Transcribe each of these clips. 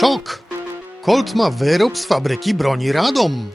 Szok! Colt ma wyrób z fabryki broni Radom.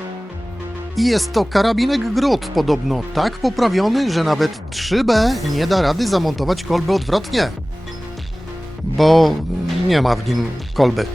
I jest to karabinek Grot, podobno tak poprawiony, że nawet 3B nie da rady zamontować kolby odwrotnie. Bo nie ma w nim kolby.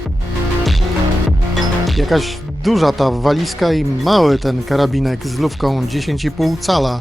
Jakaś duża ta walizka i mały ten karabinek z lufką 10,5 cala.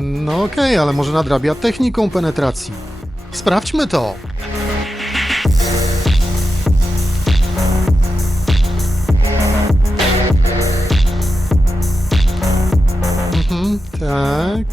No okej, ale może nadrabia techniką penetracji. Sprawdźmy to. Tak.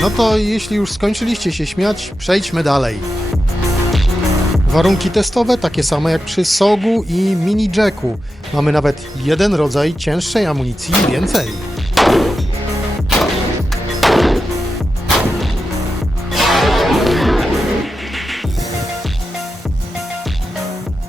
No to jeśli już skończyliście się śmiać, przejdźmy dalej. Warunki testowe takie same jak przy Sogu i Mini Jacku. Mamy nawet jeden rodzaj cięższej amunicji więcej.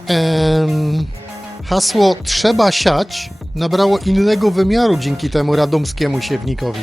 Em, hasło trzeba siać nabrało innego wymiaru dzięki temu radomskiemu siewnikowi.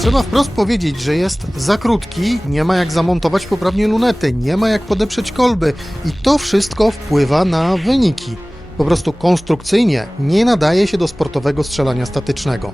Trzeba wprost powiedzieć, że jest za krótki, nie ma jak zamontować poprawnie lunety, nie ma jak podeprzeć kolby i to wszystko wpływa na wyniki. Po prostu konstrukcyjnie nie nadaje się do sportowego strzelania statycznego.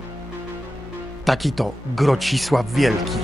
Taki to Grocisław Wielki.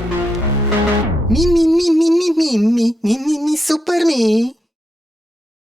Mi, mi, mi, mi, mi, mi, mi, mi, mi, super mi.